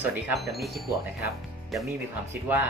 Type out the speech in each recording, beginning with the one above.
สวัสดีครับดัมมี่คิดบวกนะครับดัมมี่มีความคิดว่า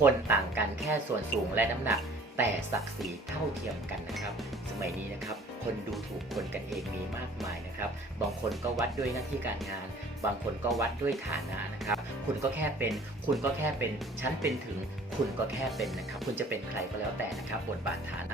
คนต่างกันแค่ส่วนสูงและน้ำหนัก แต่ศักดิ์ศรีเท่าเทียมกันนะครับ สมัยนี้นะครับ คนดูถูกคนกันเองมีมากมายนะครับ บางคนก็วัดด้วยหน้าที่การงาน บางคนก็วัดด้วยฐานะนะครับ คุณก็แค่เป็น คุณก็แค่เป็น ฉันเป็นถึง คุณก็แค่เป็นนะครับ คุณจะเป็นใครก็แล้วแต่นะครับ บทบาทฐานะ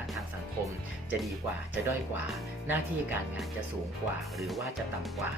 จะดีกว่าจะด้อยกว่า หน้าที่การงานจะสูงกว่า หรือว่าจะต่ำกว่า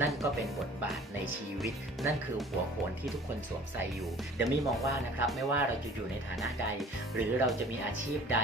นั่นก็เป็นบทบาทในชีวิต นั่นคือหัวโขนที่ทุกคนสวมใส่อยู่เดมี่มองว่านะครับไม่ว่าเราจะอยู่ในฐานะใด หรือเราจะมีอาชีพใด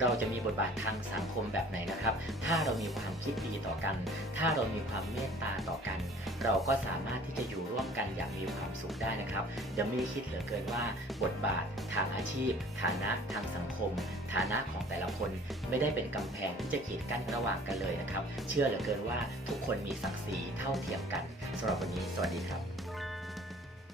เราจะมีบทบาททางสังคมแบบไหนนะครับ ถ้าเรามีความคิดดีต่อกัน ถ้าเรามีความเมตตาต่อกัน เราก็สามารถที่จะอยู่ร่วมกันอย่างมีความสุขได้นะครับเดมี่คิดเหลือเกินว่า บทบาททางอาชีพ ฐานะทางสังคม ฐานะของแต่ละคนไม่ได้เป็นกำแพงที่จะขีดกั้นระหว่างกันเลยนะครับ เชื่อเหลือเกินว่าทุกคนมีศักดิ์ศรีเท่าเทียมกันสำหรับวันนี้ สวัสดีครับ